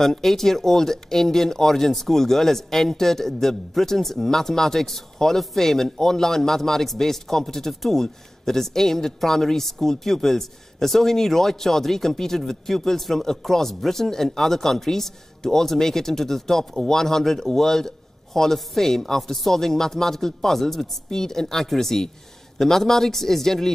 An eight-year-old Indian origin schoolgirl has entered the Britain's Mathletics Hall of Fame, an online mathematics-based competitive tool that is aimed at primary school pupils. Sohini Roy Chaudhary competed with pupils from across Britain and other countries to also make it into the top 100 World Hall of Fame after solving mathematical puzzles with speed and accuracy. The Mathletics is generally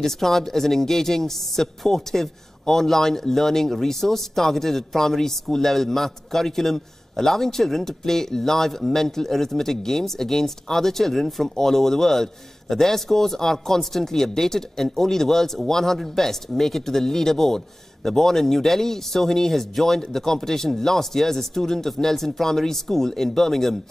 described as an engaging, supportive online learning resource targeted at primary school level math curriculum, allowing children to play live mental arithmetic games against other children from all over the world. Their scores are constantly updated and only the world's 100 best make it to the leaderboard. The born in New Delhi, Sohini has joined the competition last year as a student of Nelson Primary School in Birmingham.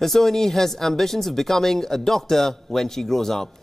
Sohini has ambitions of becoming a doctor when she grows up.